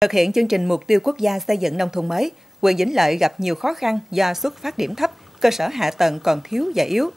Thực hiện chương trình mục tiêu quốc gia xây dựng nông thôn mới, huyện Vĩnh Lợi gặp nhiều khó khăn do xuất phát điểm thấp, cơ sở hạ tầng còn thiếu và yếu.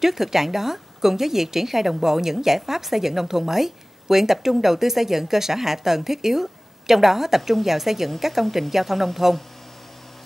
Trước thực trạng đó, cùng với việc triển khai đồng bộ những giải pháp xây dựng nông thôn mới, huyện tập trung đầu tư xây dựng cơ sở hạ tầng thiết yếu, trong đó tập trung vào xây dựng các công trình giao thông nông thôn.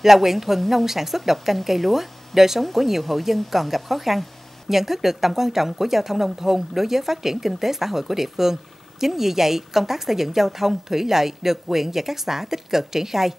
Là huyện thuần nông sản xuất độc canh cây lúa, đời sống của nhiều hộ dân còn gặp khó khăn. Nhận thức được tầm quan trọng của giao thông nông thôn đối với phát triển kinh tế xã hội của địa phương, chính vì vậy công tác xây dựng giao thông thủy lợi được huyện và các xã tích cực triển khai.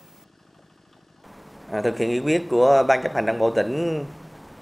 À, thực hiện nghị quyết của ban chấp hành đảng bộ tỉnh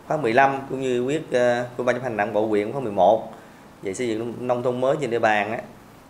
khóa 15 cũng như quyết ờ, của ban chấp hành đảng bộ huyện khóa 11 về xây dựng nông thôn mới trên địa bàn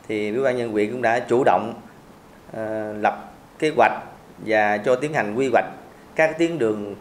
thì ủy ban nhân huyện cũng đã chủ động uh, lập kế hoạch và cho tiến hành quy hoạch các tuyến đường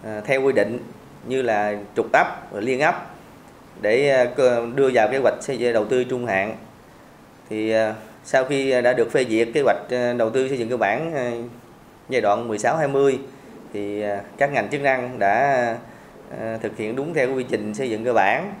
uh, theo quy định như là trục ấp liên ấp để uh, đưa vào kế hoạch xây dựng đầu tư trung hạn thì à, sau khi đã được phê duyệt kế hoạch à, đầu tư xây dựng cơ bản à, giai đoạn 16 20 thì các ngành chức năng đã thực hiện đúng theo quy trình xây dựng cơ bản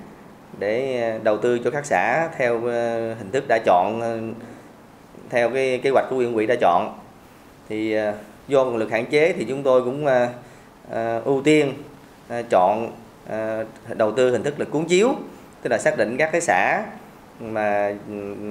để đầu tư cho các xã theo hình thức đã chọn theo cái kế hoạch của huyện ủy đã chọn. Thì do nguồn lực hạn chế thì chúng tôi cũng ưu tiên chọn đầu tư hình thức là cuốn chiếu, tức là xác định các cái xã mà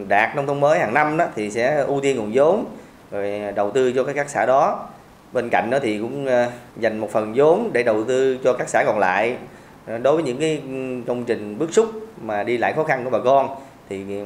đạt nông thôn mới hàng năm đó thì sẽ ưu tiên nguồn vốn, rồi đầu tư cho các các xã đó. Bên cạnh đó thì cũng ờ, dành một phần vốn để đầu tư cho các xã còn lại. Ờ, đối với những cái công trình bức xúc mà đi lại khó khăn của bà con thì ừ,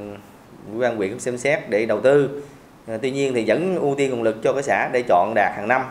ủy ban huyện cũng xem xét để đầu tư. Ờ, tuy nhiên thì vẫn ưu tiên nguồn lực cho cái xã để chọn đạt hàng năm.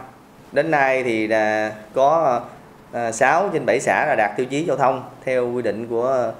Đến nay thì là có 6 trên 7 xã là đạt tiêu chí giao thông theo quy định của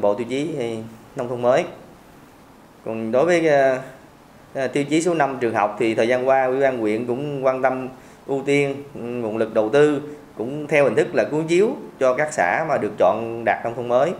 bộ tiêu chí nông thôn mới. Còn đối với ờ, ờ, tiêu chí số 5 trường học thì thời gian qua ủy ban huyện cũng quan tâm, ưu tiên ừ, nguồn lực đầu tư cũng theo hình thức là cuốn chiếu cho các xã mà được chọn đạt nông thôn mới.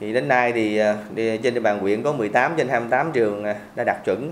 Thì đến nay thì ờ, trên địa bàn huyện có 18 trên 28 trường đã đạt chuẩn.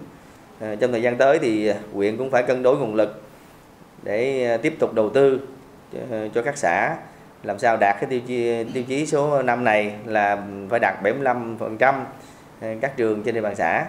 Trong thời gian tới thì huyện cũng phải cân đối nguồn lực để tiếp tục đầu tư cho các xã làm sao đạt cái tiêu chí tiêu chí số 5 này là phải đạt 75% ờ, các trường trên địa bàn xã.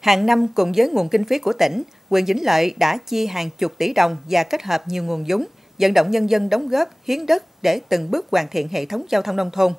Hàng năm cùng với nguồn kinh phí của tỉnh, huyện Vĩnh Lợi đã chi hàng chục tỷ đồng và kết hợp nhiều nguồn vốn vận động nhân dân đóng góp hiến đất để từng bước hoàn thiện hệ thống giao thông nông thôn.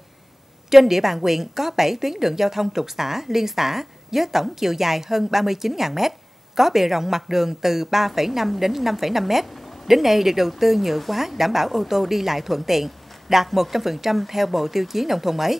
Trên địa bàn huyện có 7 tuyến đường giao thông trục xã, liên xã với tổng chiều dài hơn 39.000 m, có bề rộng mặt đường từ 3,5 đến 5,5 mét. Đến nay được đầu tư nhựa quá đảm bảo ô tô đi lại thuận tiện, đạt 100% theo bộ tiêu chí nông thôn mới.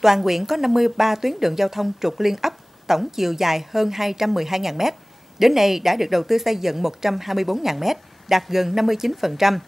Toàn huyện có 53 tuyến đường giao thông trục liên ấp, tổng chiều dài hơn 212.000 mét. Đến nay đã được đầu tư xây dựng 124.000 mét, đạt gần 59%.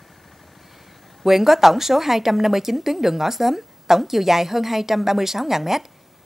Huyện có tổng số 259 tuyến đường ngõ xóm, tổng chiều dài hơn 236.000 mét.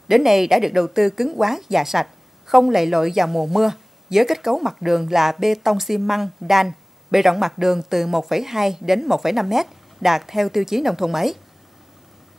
Đến nay đã được đầu tư cứng quá và sạch, không lầy lội vào mùa mưa, với kết cấu mặt đường là bê tông xi măng, đan, bề rộng mặt đường từ 1,2 đến 1,5 mét, đạt theo tiêu chí nông thôn mới.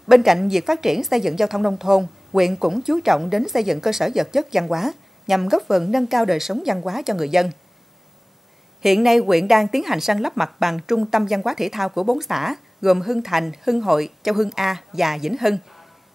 Bên cạnh việc phát triển xây dựng giao thông nông thôn, huyện cũng chú trọng đến xây dựng cơ sở vật chất văn hóa nhằm góp phần nâng cao đời sống văn hóa cho người dân – Hiện nay, huyện đang tiến hành săn lấp mặt bằng trung tâm văn hóa thể thao của bốn xã, gồm Hưng Thành, Hưng Hội, Châu Hưng A và Vĩnh Hưng.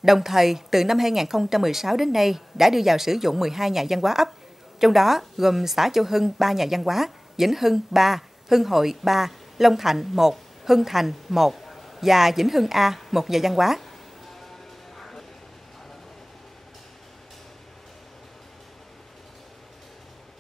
Đồng thời, từ năm 2016 đến nay đã đưa vào sử dụng 12 nhà văn hóa ấp, trong đó gồm xã Châu Hưng 3 nhà văn hóa, Vĩnh Hưng 3, Hưng Hội 3, Long Thạnh 1, Hưng Thành 1 và Vĩnh Hưng A 1 nhà văn hóa.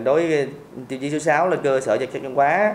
đối với tiêu chí số 6 là cơ sở vật chất văn hóa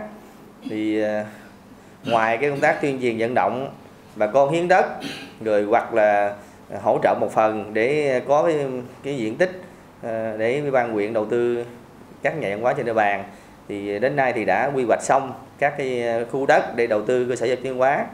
thì à, ngoài cái công tác tuyên truyền vận động bà con hiến đất rồi hoặc là hỗ trợ một phần để có cái, cái diện tích Ờ, để ủy ban huyện đầu tư các nhà văn hóa trên địa bàn. Thì đến nay thì đã quy hoạch xong các cái ờ, khu đất để đầu tư cơ sở vật văn hóa.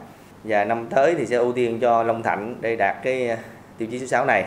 Và năm tới thì sẽ ưu tiên cho Long Thạnh để đạt cái ờ, tiêu chí số 6 này.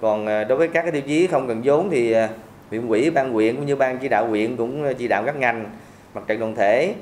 Còn đối với các cái tiêu chí không cần vốn thì huyện ủy, ban huyện cũng như ban chỉ đạo huyện cũng chỉ đạo các ngành, mặt trận đoàn thể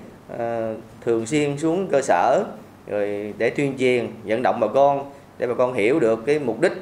thường xuyên xuống cơ sở, rồi để tuyên truyền, vận động bà con để bà con hiểu được cái mục đích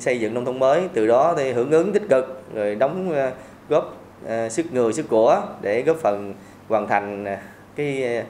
xây dựng nông thôn mới từ đó thì hưởng ứng tích cực rồi đóng ờ, góp ờ, sức người sức của để góp phần hoàn thành ờ, cái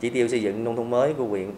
chỉ tiêu xây dựng nông thôn mới của huyện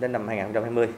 đến năm 2020.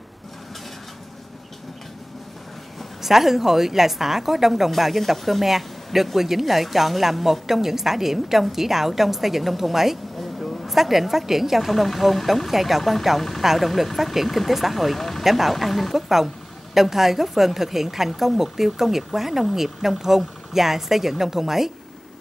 Xã Hưng Hội là xã có đông đồng bào dân tộc Khmer, được quyền Vĩnh Lợi chọn làm một trong những xã điểm trong chỉ đạo trong xây dựng nông thôn mới. Xác định phát triển giao thông nông thôn đóng vai trò quan trọng tạo động lực phát triển kinh tế xã hội, đảm bảo an ninh quốc phòng, đồng thời góp phần thực hiện thành công mục tiêu công nghiệp hóa nông nghiệp nông thôn và xây dựng nông thôn mới.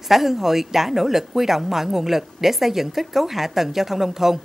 Xã Hưng Hội đã nỗ lực quy động mọi nguồn lực để xây dựng kết cấu hạ tầng giao thông nông thôn.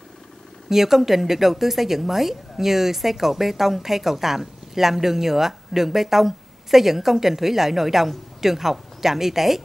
Nhiều công trình được đầu tư xây dựng mới như xây cầu bê tông thay cầu tạm, làm đường nhựa, đường bê tông, xây dựng công trình thủy lợi nội đồng, trường học, trạm y tế.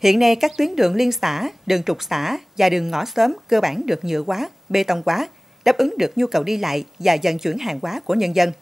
Hiện nay các tuyến đường liên xã, đường trục xã và đường ngõ xóm cơ bản được nhựa hóa, bê tông hóa, đáp ứng được nhu cầu đi lại và vận chuyển hàng hóa của nhân dân.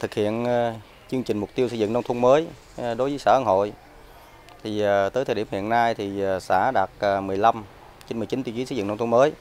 Thực hiện ờ, chương trình mục tiêu xây dựng nông thôn mới ờ, đối với xã An Hội, thì ờ, tới thời điểm hiện nay thì xã đạt 15 trên 19 tiêu chí xây dựng nông thôn mới.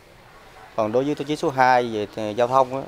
Còn đối với tiêu chí số 2 về giao thông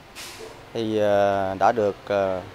thì đã được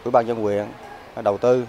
Ủy ban dân huyện đầu tư.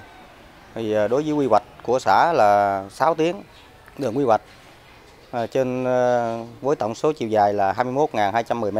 Thì đối với quy hoạch của xã là 6 tiếng, đường quy hoạch Ờ, trên ờ, với tổng số chiều dài là 21.210 m.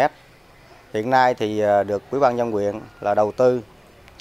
Hiện nay thì ờ, được Ủy ban dân huyện là đầu tư,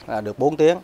là được 4 tiếng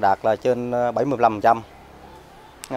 đạt là trên 75%.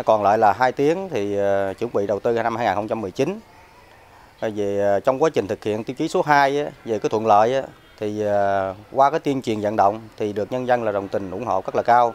Còn lại là 2 tiếng thì chuẩn bị đầu tư năm 2019. Về trong quá trình thực hiện tiêu chí số 2 về cái thuận lợi thì qua cái tuyên truyền vận động thì được nhân dân là đồng tình ủng hộ rất là cao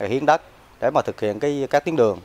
hiến đất để mà thực hiện cái, các tuyến đường.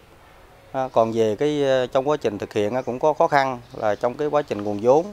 À, còn về cái ờ, trong quá trình thực hiện cũng có khó khăn là trong cái quá trình nguồn vốn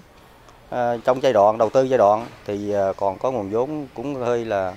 ờ, trong giai đoạn, đầu tư giai đoạn thì ờ, còn có nguồn vốn cũng hơi là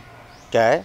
trễ,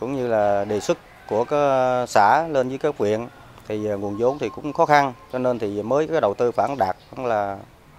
cũng như là đề xuất của các xã lên với các huyện thì nguồn vốn thì cũng khó khăn, cho nên thì mới cái đầu tư khoảng đạt khoảng là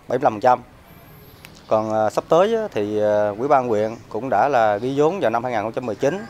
75%. Còn sắp tới thì Quỹ ban huyện cũng đã là ghi vốn vào năm 2019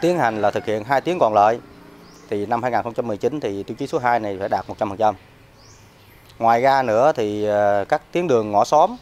tiến hành là thực hiện hai tiếng còn lại thì năm 2019 thì tiêu chí số 2 này phải đạt 100%. Ngoài ra nữa thì ờ, các tuyến đường ngõ xóm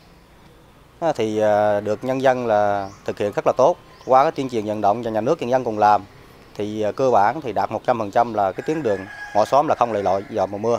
thì ờ, được nhân dân là thực hiện rất là tốt qua cái tuyên truyền vận động và nhà nước nhân dân cùng làm thì ờ, cơ bản thì đạt 100% là cái tuyến đường ngõ xóm là không lầy lội vào mùa mưa.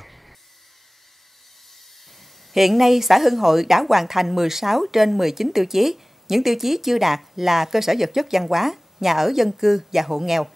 Hiện nay, xã Hưng Hội đã hoàn thành 16 trên 19 tiêu chí. Những tiêu chí chưa đạt là cơ sở vật chất văn hóa, nhà ở dân cư và hộ nghèo.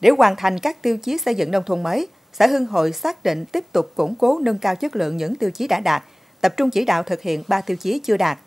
Để hoàn thành các tiêu chí xây dựng nông thôn mới, xã Hưng Hội xác định tiếp tục củng cố nâng cao chất lượng những tiêu chí đã đạt, tập trung chỉ đạo thực hiện 3 tiêu chí chưa đạt.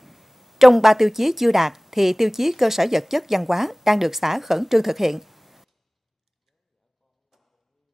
Trong 3 tiêu chí chưa đạt thì tiêu chí cơ sở vật chất văn hóa đang được xã khẩn trương thực hiện.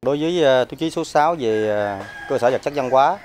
Đối với ờ, tiêu chí số 6 về ờ, cơ sở vật chất văn hóa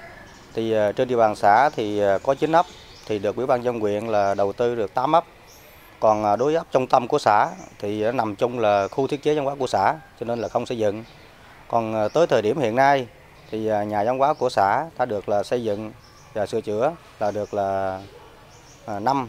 thì ờ, trên địa bàn xã thì có 9 ấp thì được Ủy ban dân huyện là đầu tư được 8 ấp. Còn à, đối với ấp trung tâm của xã thì nó nằm chung là khu thiết chế văn hóa của xã, cho nên là không xây dựng. Còn à, tới thời điểm hiện nay thì à, nhà văn hóa của xã đã được là xây dựng và sửa chữa, là được là năm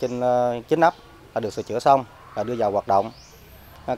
trên chín ấp đã được sửa chữa xong và đưa vào hoạt động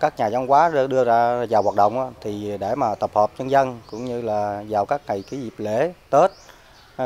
các nhà văn hóa đưa ra vào hoạt động thì để mà tập hợp nhân dân cũng như là vào các ngày cái dịp lễ, Tết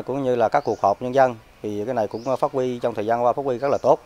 cũng như là các cuộc họp nhân dân thì cái này cũng phát huy trong thời gian qua phát huy rất là tốt.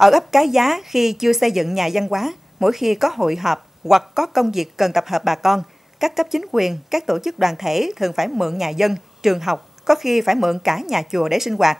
Ở ấp Cái Giá khi chưa xây dựng nhà văn hóa, mỗi khi có hội họp hoặc có công việc cần tập hợp bà con, các cấp chính quyền, các tổ chức đoàn thể thường phải mượn nhà dân, trường học, có khi phải mượn cả nhà chùa để sinh hoạt.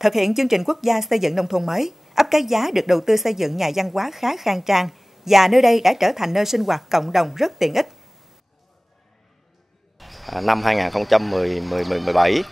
Thực hiện chương trình quốc gia xây dựng nông thôn mới, ấp Cái Giá được đầu tư xây dựng nhà văn hóa khá khang trang và nơi đây đã trở thành nơi sinh hoạt cộng đồng rất tiện ích. À, năm 2017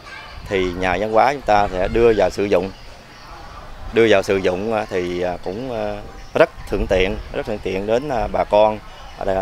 thì nhà văn hóa chúng ta sẽ đưa vào sử dụng. Đưa vào sử dụng à, thì à, cũng à, rất thuận tiện, rất thuận tiện đến bà con.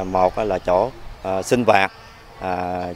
Một là chỗ sinh hoạt,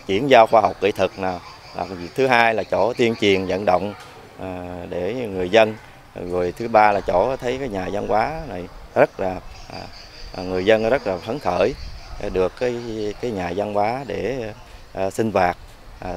chuyển giao khoa học kỹ thuật nào việc thứ hai là chỗ tuyên truyền vận động để người dân. Rồi thứ ba là chỗ thấy cái nhà văn hóa này rất là người dân rất là phấn khởi được cái cái nhà văn hóa để sinh hoạt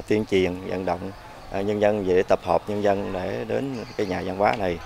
tuyên truyền vận động nhân dân về tập hợp nhân dân để đến cái nhà văn hóa này.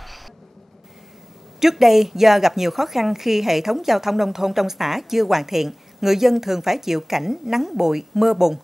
Trước đây, do gặp nhiều khó khăn khi hệ thống giao thông nông thôn trong xã chưa hoàn thiện, người dân thường phải chịu cảnh nắng bụi, mưa bùn,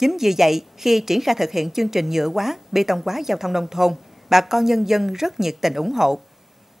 Chính vì vậy, khi triển khai thực hiện chương trình nhựa hóa, bê tông hóa giao thông nông thôn, bà con nhân dân rất nhiệt tình ủng hộ.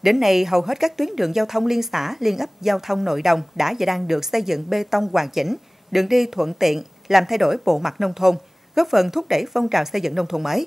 Đến nay, hầu hết các tuyến đường giao thông liên xã, liên ấp giao thông nội đồng đã và đang được xây dựng bê tông hoàn chỉnh, đường đi thuận tiện, làm thay đổi bộ mặt nông thôn, góp phần thúc đẩy phong trào xây dựng nông thôn mới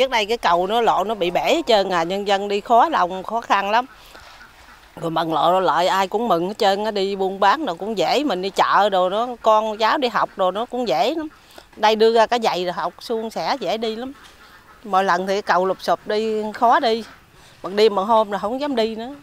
trước đây cái cầu nó lộ nó bị bể hết trơn à nhân dân đi khó lòng khó khăn lắm. Rồi mừng lộ lại ai cũng mừng hết trơn đi buôn bán rồi cũng dễ mình đi chợ đồ nó con cháu đi học đồ nó cũng dễ lắm. Đây đưa ra cái giày học suôn sẻ dễ đi lắm. Mọi lần thì cầu lụp sụp đi khó đi. Bằng đêm bằng hôm là không dám đi nữa.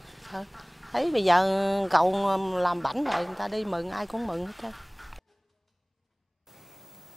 Thấy bây giờ cầu làm bảnh rồi người ta đi mừng ai cũng mừng hết trơn.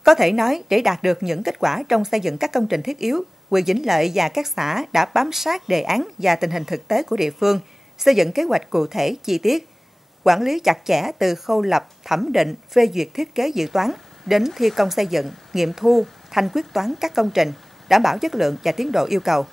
Có thể nói, để đạt được những kết quả trong xây dựng các công trình thiết yếu, quyền Vĩnh Lợi và các xã đã bám sát đề án và tình hình thực tế của địa phương, xây dựng kế hoạch cụ thể chi tiết, quản lý chặt chẽ từ khâu lập, thẩm định, phê duyệt thiết kế dự toán đến thi công xây dựng, nghiệm thu, thanh quyết toán các công trình, đảm bảo chất lượng và tiến độ yêu cầu.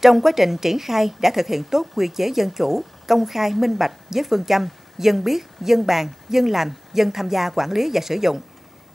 Trong quá trình triển khai đã thực hiện tốt quy chế dân chủ, công khai minh bạch với phương châm dân biết, dân bàn, dân làm, dân tham gia quản lý và sử dụng –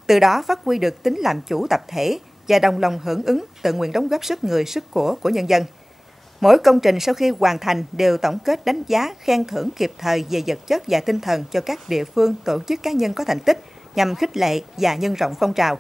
từ đó phát huy được tính làm chủ tập thể và đồng lòng hưởng ứng tự nguyện đóng góp sức người sức của của nhân dân. Mỗi công trình sau khi hoàn thành đều tổng kết đánh giá, khen thưởng kịp thời về vật chất và tinh thần cho các địa phương, tổ chức cá nhân có thành tích nhằm khích lệ và nhân rộng phong trào.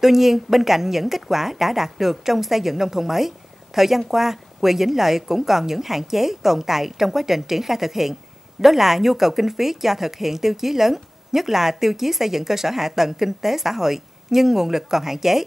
Tuy nhiên, bên cạnh những kết quả đã đạt được trong xây dựng nông thôn mới, thời gian qua, quyền Vĩnh Lợi cũng còn những hạn chế tồn tại trong quá trình triển khai thực hiện. Đó là nhu cầu kinh phí cho thực hiện tiêu chí lớn nhất là tiêu chí xây dựng cơ sở hạ tầng kinh tế xã hội, nhưng nguồn lực còn hạn chế.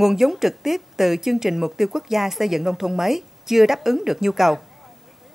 Nguồn vốn trực tiếp từ chương trình mục tiêu quốc gia xây dựng nông thôn mới chưa đáp ứng được nhu cầu.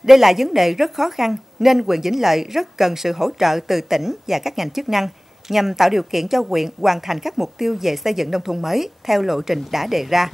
Đây là vấn đề rất khó khăn nên quyền Vĩnh Lợi rất cần sự hỗ trợ từ tỉnh và các ngành chức năng nhằm tạo điều kiện cho huyện hoàn thành các mục tiêu về xây dựng nông thôn mới theo lộ trình đã đề ra.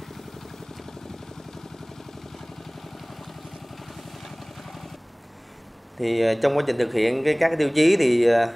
Thì ờ, trong quá trình thực hiện cái các tiêu chí thì ờ,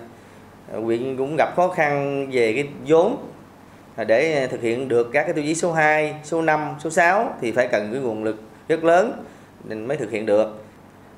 huyện cũng gặp khó khăn về cái vốn để ờ, thực hiện được các cái tiêu chí số 2, số 5, số 6 thì phải cần cái nguồn lực rất lớn nên mới thực hiện được.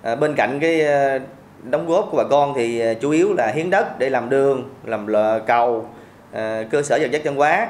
À, bên cạnh cái ờ, đóng góp của bà con thì chủ yếu là hiến đất để làm đường, làm lờ cầu, à, cơ sở vật chất văn hóa.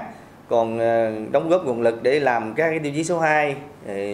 Còn đóng góp nguồn lực để làm các cái tiêu chí số 2,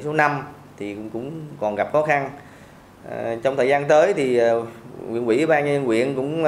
số 5 thì cũng, cũng còn gặp khó khăn. À, trong thời gian tới thì huyện ủy ban nhân huyện cũng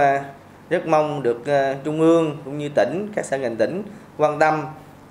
rất mong được trung ương cũng như tỉnh các sở ngành tỉnh quan tâm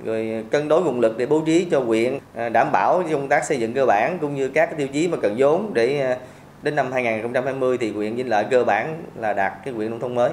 rồi cân đối nguồn lực để bố trí cho huyện à, đảm bảo công tác xây dựng cơ bản cũng như các tiêu chí mà cần vốn để à, đến năm 2020 thì huyện Vĩnh Lợi cơ bản là đạt cái huyện nông thôn mới.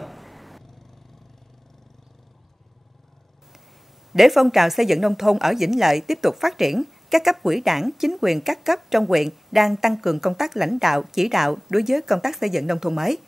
Để phong trào xây dựng nông thôn ở Vĩnh Lợi tiếp tục phát triển, các cấp quỹ đảng, chính quyền các cấp trong huyện đang tăng cường công tác lãnh đạo, chỉ đạo đối với công tác xây dựng nông thôn mới –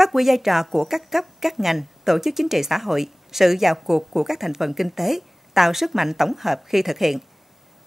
phát huy vai trò của các cấp, các ngành, tổ chức chính trị xã hội, sự vào cuộc của các thành phần kinh tế, tạo sức mạnh tổng hợp khi thực hiện.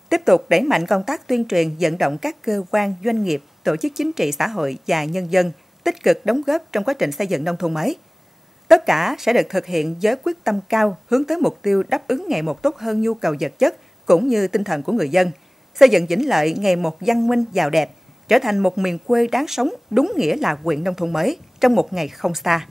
Tiếp tục đẩy mạnh công tác tuyên truyền vận động các cơ quan, doanh nghiệp, tổ chức chính trị xã hội và nhân dân tích cực đóng góp trong quá trình xây dựng nông thôn mới. Tất cả sẽ được thực hiện với quyết tâm cao hướng tới mục tiêu đáp ứng ngày một tốt hơn nhu cầu vật chất cũng như tinh thần của người dân, xây dựng Vĩnh Lợi ngày một văn minh giàu đẹp, trở thành một miền quê đáng sống đúng nghĩa là huyện nông thôn mới trong một ngày không xa.